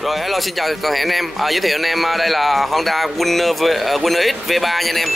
Rồi hello xin chào toàn thể anh em. À, giới thiệu anh em à, đây là Honda Winner v, uh, Winner X V3 nha anh em.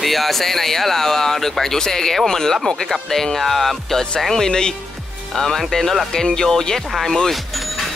Thì uh, xe này á, là được bạn chủ xe ghé qua mình lắp một cái cặp đèn uh, trời sáng mini uh, mang tên đó là Kenzo Z20.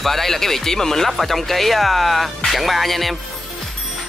Và đây là cái vị trí mà mình lắp vào trong cái uh, chặng ba nha anh em.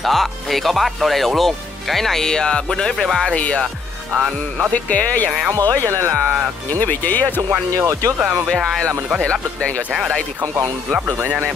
Đó, thì có bát đồ đầy đủ luôn. Cái này uh, Winner X V3 thì uh, à, nó thiết kế dàn áo mới cho nên là những cái vị trí xung quanh như hồi trước V2 là mình có thể lắp được đèn giờ sáng ở đây thì không còn lắp được nữa nha anh em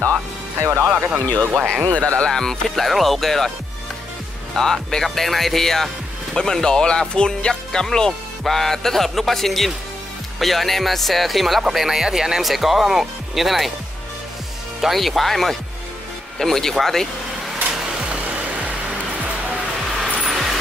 đó thay vào đó là cái phần nhựa của hãng người ta đã làm fit lại rất là ok rồi. Đó về cặp đèn này thì à, bên mình độ là full dắt cắm luôn và tích hợp nút passing zin bây giờ anh em à, sẽ khi mà lắp cặp đèn này thì anh em sẽ có một như thế này. Cho anh cái chìa khóa em ơi. Cho mượn chìa khóa tí.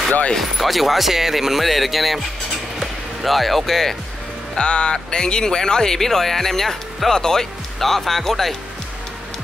Rồi có chìa khóa xe thì mình mới đề được nha anh em. Rồi ok. À, đèn zin của em nói thì biết rồi anh em nhé rất là tối. Đó pha cốt đây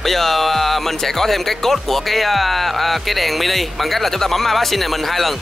bây giờ à, mình sẽ có thêm cái cốt của cái à, à, cái đèn mini. Bằng cách là chúng ta bấm bát xin này mình hai lần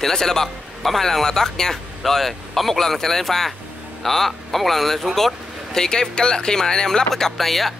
thì nó sẽ là bật. Bấm hai lần là tắt nha. Rồi bấm một lần sẽ lên pha. Đó bấm một lần lên xuống cốt thì cái, cái khi mà anh em lắp cái cặp này á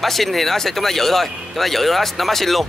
bát xin thì nó sẽ chúng ta giữ thôi. Chúng ta giữ nó nó bát xin luôn.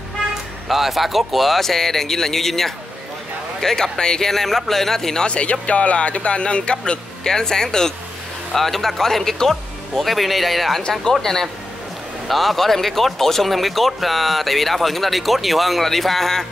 Rồi pha cốt của xe đèn zin là như zin nha. Cái cặp này khi anh em lắp lên á thì nó sẽ giúp cho là chúng ta nâng cấp được cái ánh sáng từ à, chúng ta có thêm cái cốt của cái mini đây là ánh sáng cốt nha anh em đó có thêm cái cốt bổ sung thêm cái cốt à, tại vì đa phần chúng ta đi cốt nhiều hơn là đi pha ha.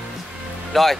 Rồi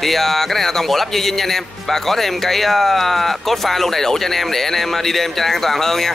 thì à, cái này là toàn bộ lắp dây dinh nha anh em. Và có thêm cái à, cốt pha luôn đầy đủ cho anh em để anh em à, đi đêm cho an toàn hơn nha.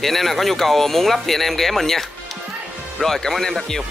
Thì anh em nào có nhu cầu muốn lắp thì anh em ghé mình nha. Rồi cảm ơn anh em thật nhiều.